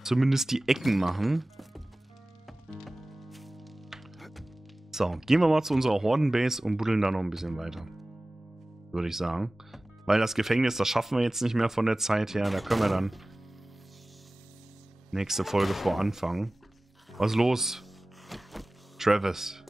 zumindest die Ecken machen. So, gehen wir mal zu unserer Hordenbase und buddeln da noch ein bisschen weiter. Würde ich sagen. Weil das Gefängnis, das schaffen wir jetzt nicht mehr von der Zeit her. Da können wir dann nächste Folge vor anfangen. Was los? Travis.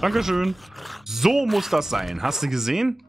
Dankeschön. So muss das sein. Hast du gesehen?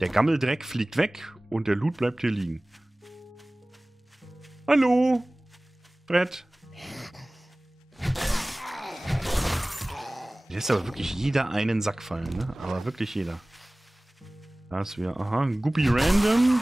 Der Gammeldreck fliegt weg und der Loot bleibt hier liegen. Hallo? Brett. Lässt aber wirklich jeder einen Sack fallen, ne? Aber wirklich jeder. Da ist wieder, aha, Guppy Random.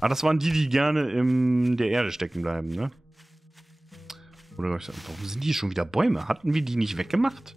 Ah, das waren die, die gerne in der Erde stecken bleiben, ne? Oder warum sind die schon wieder Bäume? Hatten wir die nicht weggemacht?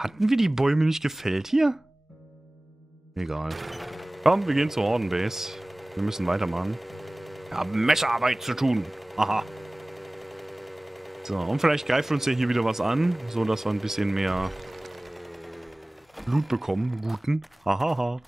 Hatten wir die Bäume nicht gefällt hier? Egal. Komm, wir gehen zur Hordenbase. Wir müssen weitermachen. Wir haben Messerarbeit zu tun. Aha. So, und vielleicht greift uns ja hier wieder was an, so dass wir ein bisschen mehr Blut bekommen. Guten. Hahaha.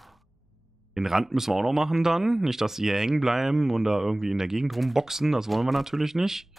Den Rand müssen wir auch noch machen dann. Nicht, dass die hier hängen bleiben und da irgendwie in der Gegend rumboxen. Das wollen wir natürlich nicht.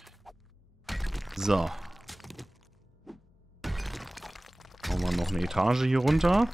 So. Wir noch eine Etage hier runter.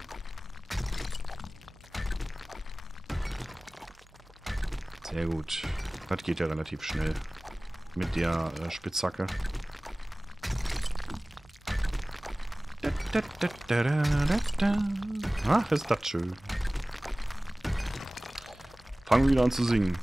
Sehr gut. Das geht ja relativ schnell. Mit der äh, Spitzhacke. Ach, ist das schön. Fangen wir wieder an zu singen.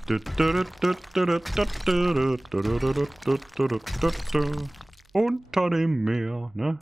Unter dem Meer, ne?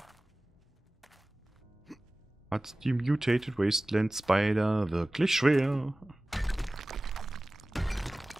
Hat die Mutated Wasteland Spider wirklich schwer?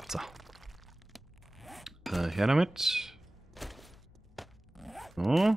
So. Äh, her damit. So.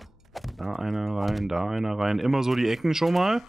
Da einer rein, da einer rein. Immer so die Ecken schon mal.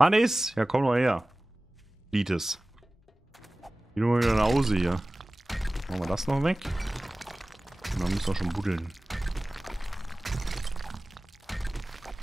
Hannes! Ja, komm mal her. Lites. Geh nur wieder nach Hause hier. Machen wir das noch weg. Und dann müssen wir schon buddeln.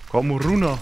Komm runter.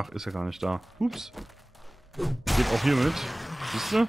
Ach, ist ja gar nicht da. Ups. Geht auch hier mit. Siehst du?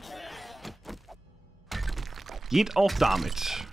Geht auch damit.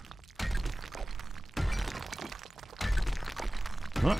Na?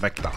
Weg da.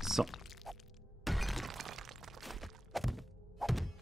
So.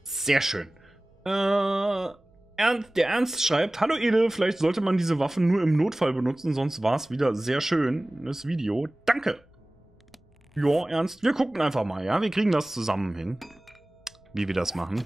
Sehr schön. Äh, Ernst, der Ernst schreibt, Hallo Edel, vielleicht sollte man diese Waffen nur im Notfall benutzen, sonst war es wieder sehr schön, das Video. Danke. Ja, Ernst, wir gucken einfach mal, ja? Wir kriegen das zusammen hin, wie wir das machen.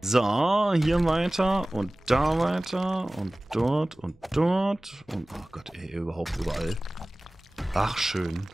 So, hier weiter und da weiter und dort und dort und... Oh Gott, ey, überhaupt überall. Ach, schön.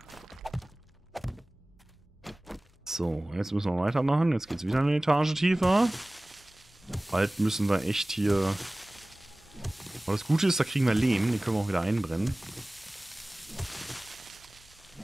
So, jetzt müssen wir weitermachen. Jetzt geht es wieder eine Etage tiefer. Bald müssen wir echt hier... Aber das Gute ist, da kriegen wir Lehm. Den können wir auch wieder einbrennen.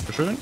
Sehr schön.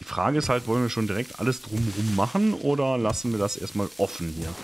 Die Frage ist halt, wollen wir schon direkt alles drumherum machen oder lassen wir das erstmal offen hier?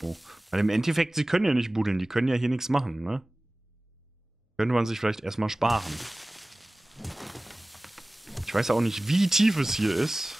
So. Weil im Endeffekt, sie können ja nicht buddeln. Die können ja hier nichts machen, ne? Könnte man sich vielleicht erstmal sparen. Ich weiß auch nicht, wie tief es hier ist.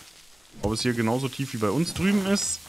Ob es hier genauso tief wie bei uns drüben ist.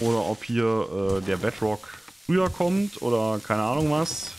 Oder ob hier äh, der Bedrock früher kommt oder keine Ahnung was.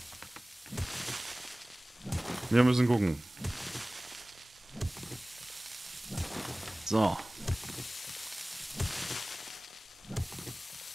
Wir müssen gucken. So.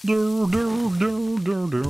Du, du, du.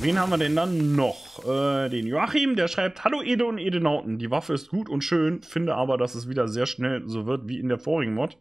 Wen haben wir denn dann noch? Äh, den Joachim, der schreibt, Hallo Ede und Edenauten, die Waffe ist gut und schön, finde aber, dass es wieder sehr schnell so wird wie in der vorigen Mod.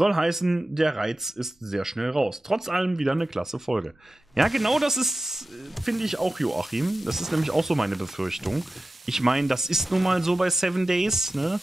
Soll heißen, der Reiz ist sehr schnell raus. Trotz allem wieder eine klasse Folge. Ja, genau das ist, äh, finde ich auch, Joachim. Das ist nämlich auch so meine Befürchtung. Ich meine, das ist nun mal so bei Seven Days, ne?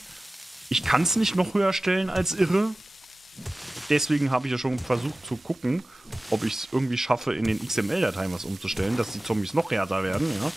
Ich kann es nicht noch höher stellen als irre. Deswegen habe ich ja schon versucht zu gucken, ob ich es irgendwie schaffe, in den XML-Dateien was umzustellen, dass die Zombies noch härter werden, ja.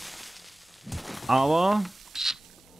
Aber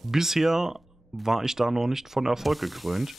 bisher war ich da noch nicht von Erfolg gekrönt.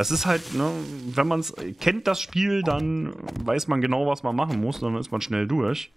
Das ist halt, ne, wenn man es kennt, das Spiel, dann weiß man genau, was man machen muss, dann ist man schnell durch.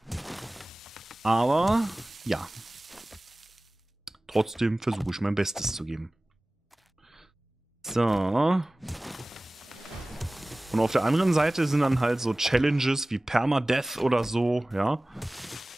Aber, ja. Trotzdem versuche ich mein Bestes zu geben. So. Und auf der anderen Seite sind dann halt so Challenges wie Permadeath oder so, ja.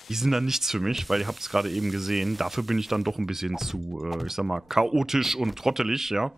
Die sind dann nichts für mich, weil ihr habt es gerade eben gesehen. Dafür bin ich dann doch ein bisschen zu, äh, ich sag mal, chaotisch und trottelig, ja.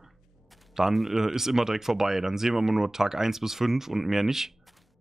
Dann äh, ist immer direkt vorbei. Dann sehen wir immer nur Tag 1 bis 5 und mehr nicht.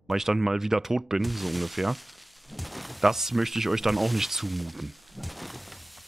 Weil ich dann mal wieder tot bin, so ungefähr. Das möchte ich euch dann auch nicht zumuten.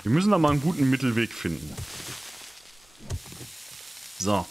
Wir müssen da mal einen guten Mittelweg finden. So.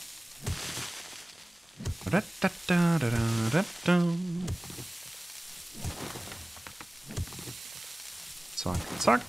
Zack, zack.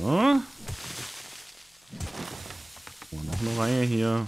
So. Oh, eine Reihe hier.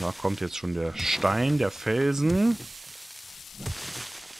Da kommt jetzt schon der Stein, der Felsen.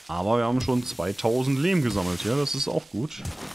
Aber wir haben schon 2000 Lehm gesammelt. Ja, das ist auch gut.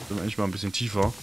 Sind wir eigentlich mal ein bisschen tiefer.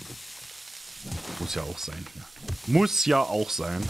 Muss ja auch sein. Ja. Muss ja auch sein.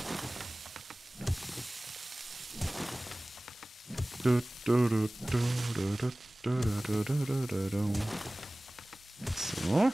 So.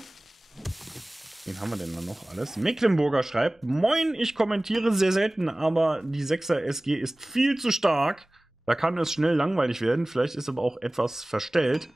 Wen haben wir denn noch alles? Mecklenburger schreibt, Moin, ich kommentiere sehr selten, aber die 6er SG ist viel zu stark. Da kann es schnell langweilig werden, vielleicht ist aber auch etwas verstellt.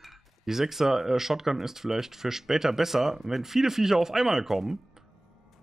Die 6er äh, Shotgun ist vielleicht für später besser, wenn viele Viecher auf einmal kommen.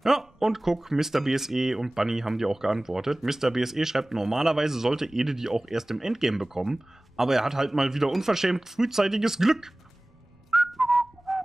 Ja, und guck, Mr. BSE und Bunny haben die auch geantwortet. Mr. BSE schreibt, normalerweise sollte Ede die auch erst im Endgame bekommen, aber er hat halt mal wieder unverschämt frühzeitiges Glück.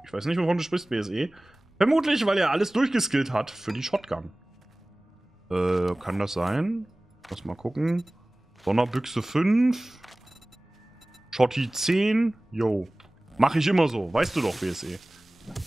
Ich weiß nicht, wovon du sprichst, BSE. Vermutlich, weil er alles durchgeskillt hat für die Shotgun. Äh, kann das sein? Lass mal gucken. Donnerbüchse 5. Shotty 10. Yo. Mache ich immer so. Weißt du doch, BSE.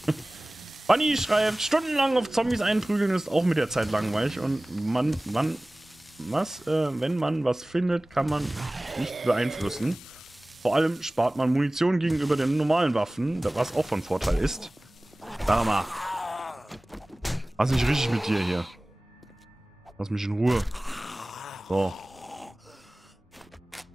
Bunny schreibt, stundenlang auf Zombies einprügeln ist auch mit der Zeit langweilig und man, man, was, äh, wenn man was findet, kann man nicht beeinflussen. Vor allem spart man Munition gegenüber den normalen Waffen, was auch von Vorteil ist. Sag mal. Was nicht richtig mit dir hier? Lass mich in Ruhe. So.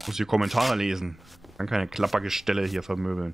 Muss hier Kommentare lesen. Kann keine Klappergestelle hier vermöbeln.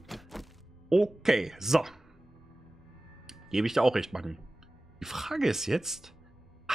Okay, so. Gebe ich dir auch recht, Manni. Die Frage ist jetzt,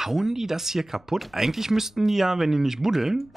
hauen die das hier kaputt? Eigentlich müssten die ja, wenn die nicht buddeln,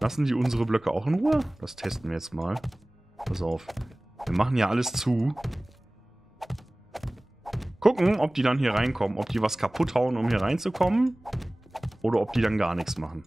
lassen die unsere Blöcke auch in Ruhe? Das testen wir jetzt mal. Pass auf. Wir machen ja alles zu. Gucken, ob die dann hier reinkommen. Ob die was kaputt hauen, um hier reinzukommen. Oder ob die dann gar nichts machen.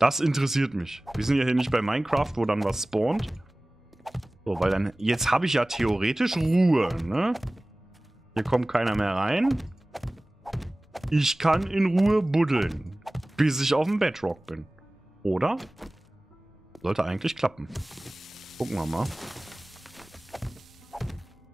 Das interessiert mich. Wir sind ja hier nicht bei Minecraft, wo dann was spawnt. So, weil dann... Jetzt habe ich ja theoretisch Ruhe, ne? Hier kommt keiner mehr rein. Ich kann in Ruhe buddeln. Bis ich auf dem Bedrock bin. Oder? Sollte eigentlich klappen. Gucken wir mal.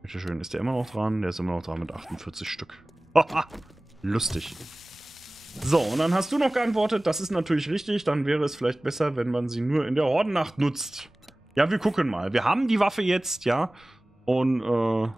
Bitteschön, ist der immer noch dran? Der ist immer noch dran mit 48 Stück. Lustig. So, und dann hast du noch geantwortet, das ist natürlich richtig, dann wäre es vielleicht besser, wenn man sie nur in der Hordennacht nutzt. Ja, wir gucken mal. Wir haben die Waffe jetzt, ja. Und äh,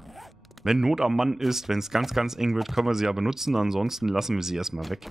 wenn Not am Mann ist, wenn es ganz, ganz eng wird, können wir sie ja benutzen. Ansonsten lassen wir sie erstmal weg.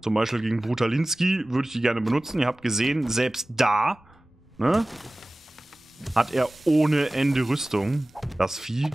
Zum Beispiel gegen Brutalinski würde ich die gerne benutzen. Ihr habt gesehen, selbst da, ne, hat er ohne Ende Rüstung. Das Vieh.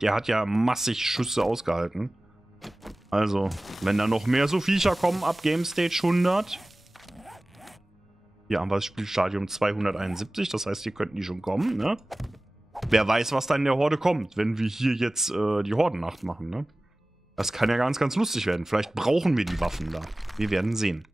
Der hat ja massig Schüsse ausgehalten. Also, wenn da noch mehr so Viecher kommen ab Game Stage 100. Hier haben wir das Spielstadium 271, das heißt, hier könnten die schon kommen, ne? Wer weiß, was da in der Horde kommt, wenn wir hier jetzt äh, die Hordennacht machen, ne? Das kann ja ganz, ganz lustig werden. Vielleicht brauchen wir die Waffen da. Wir werden sehen.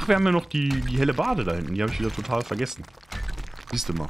Ach, wir haben ja noch die, die helle Bade da hinten. Die habe ich wieder total vergessen. Siehst du mal.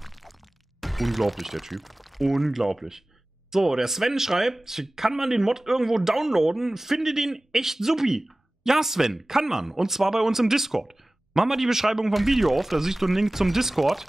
Unglaublich, der Typ. Unglaublich. So, der Sven schreibt, kann man den Mod irgendwo downloaden? Finde den echt supi. Ja, Sven, kann man. Und zwar bei uns im Discord. Mach mal die Beschreibung vom Video auf, da siehst du einen Link zum Discord.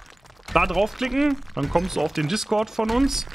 Da draufklicken, dann kommst du auf den Discord von uns.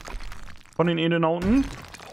Von den Edenauten.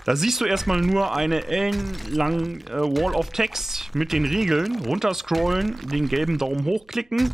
Da siehst du erstmal nur eine ellenlange äh, Wall of Text mit den Regeln. Runterscrollen, den gelben Daumen hochklicken,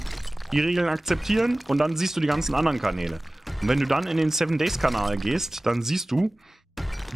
die Regeln akzeptieren und dann siehst du die ganzen anderen Kanäle. Und wenn du dann in den 7 Days Kanal gehst, dann siehst du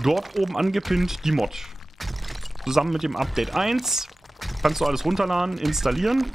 dort oben angepinnt die Mod. Zusammen mit dem Update 1 kannst du alles runterladen, installieren.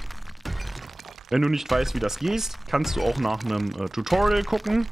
Wenn du nicht weißt, wie das geht, kannst du auch nach einem äh, Tutorial gucken.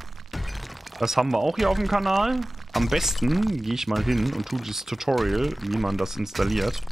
Das haben wir auch hier auf dem Kanal. Am besten gehe ich mal hin und tue das Tutorial, wie man das installiert,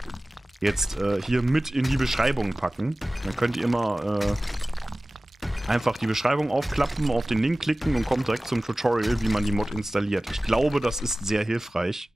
jetzt äh, hier mit in die Beschreibung packen. Dann könnt ihr immer äh, einfach die Beschreibung aufklappen, auf den Link klicken und kommt direkt zum Tutorial, wie man die Mod installiert. Ich glaube, das ist sehr hilfreich,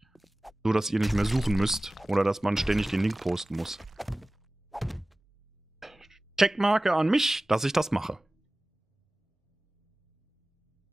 so dass ihr nicht mehr suchen müsst oder dass man ständig den Link posten muss. Checkmarke an mich, dass ich das mache.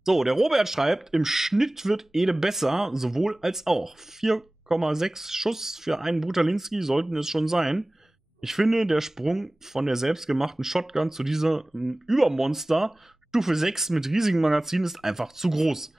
So, der Robert schreibt, im Schnitt wird Ede besser, sowohl als auch. 4,6 Schuss für einen Brutalinski sollten es schon sein. Ich finde, der Sprung von der selbstgemachten Shotgun zu dieser ähm, Übermonster Stufe 6 mit riesigen Magazinen ist einfach zu groß.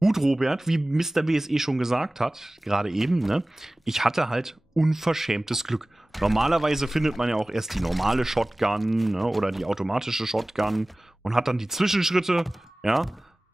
Gut, Robert, wie Mr. BSE schon gesagt hat, gerade eben, ne? Ich hatte halt unverschämtes Glück. Normalerweise findet man ja auch erst die normale Shotgun ne, oder die automatische Shotgun und hat dann die Zwischenschritte, ja.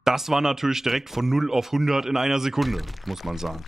Das war natürlich direkt von 0 auf 100 in einer Sekunde, muss man sagen.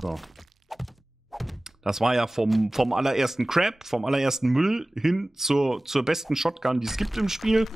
So. Das war ja vom, vom allerersten Crap, vom allerersten Müll hin zur, zur besten Shotgun, die es gibt im Spiel.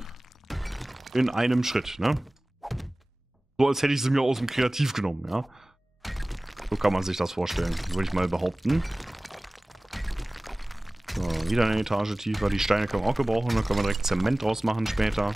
In einem Schritt, ne? So als hätte ich sie mir aus dem Kreativ genommen, ja. So kann man sich das vorstellen, würde ich mal behaupten. So, wieder eine Etage tiefer. Die Steine können wir auch gebrauchen, da können wir direkt Zement draus machen später.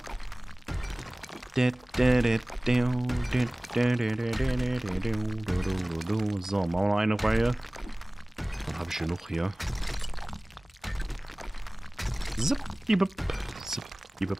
So, machen wir noch eine Reihe. Dann habe ich genug hier. Zippdibup. Zippdibup.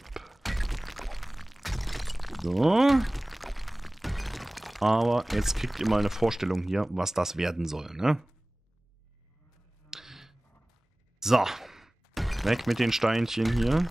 So. Aber jetzt kriegt ihr mal eine Vorstellung hier, was das werden soll, ne? So. Weg mit den Steinchen hier.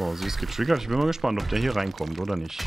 So, sie ist getriggert. Ich bin mal gespannt, ob der hier reinkommt oder nicht.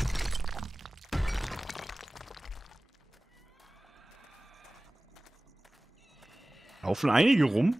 Laufen einige rum.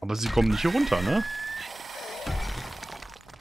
Aber sie kommen nicht hier runter, ne?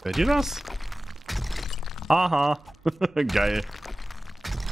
Hört ihr das? Aha. Geil.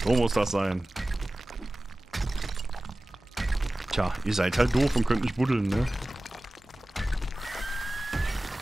So muss das sein. Tja, ihr seid halt doof und könnt nicht buddeln, ne?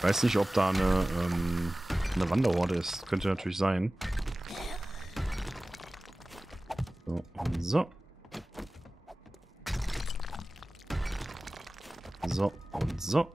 Weiß nicht, ob da eine, ähm, eine Wanderhorde ist. Könnte natürlich sein. So, so. So, und so.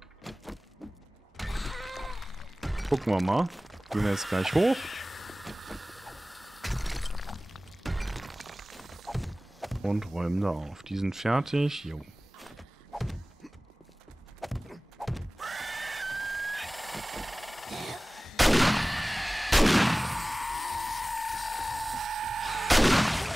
Gucken wir mal. Gehen wir jetzt gleich hoch. Und räumen da auf. Die sind fertig. Jo.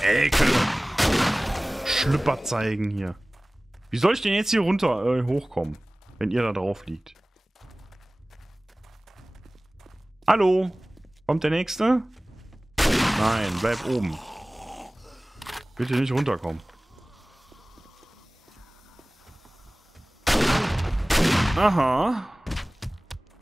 Ekel. Schlüpper zeigen hier. Wie soll ich denn jetzt hier runter äh, hochkommen, wenn ihr da drauf liegt? Hallo? Kommt der nächste? Nein, bleib oben. Bitte nicht runterkommen. Aha.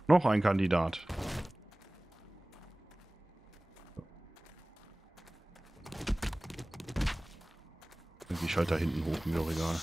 Noch ein Kandidat. Schalte da hinten hoch, mir doch egal.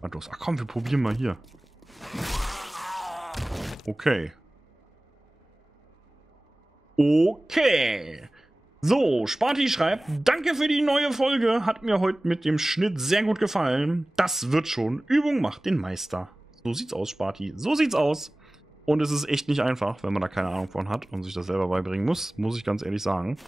Ach komm, wir probieren mal hier. Okay. Okay. So, Sparti schreibt, danke für die neue Folge. Hat mir heute mit dem Schnitt sehr gut gefallen. Das wird schon. Übung macht den Meister. So sieht's aus, Sparti. So sieht's aus. Und es ist echt nicht einfach, wenn man da keine Ahnung von hat und sich das selber beibringen muss. Muss ich ganz ehrlich sagen.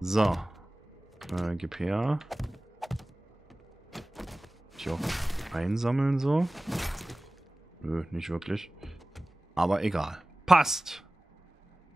So. Äh, gib her. Ich auch einsammeln so. Nö, nicht wirklich. Aber egal. Passt.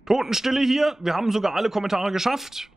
Totenstille hier. Wir haben sogar alle Kommentare geschafft.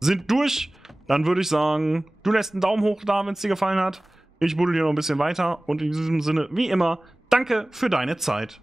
Sind durch. Dann würde ich sagen, du lässt einen Daumen hoch da, wenn es dir gefallen hat. Ich buddel hier noch ein bisschen weiter. Und in diesem Sinne, wie immer, danke für deine Zeit.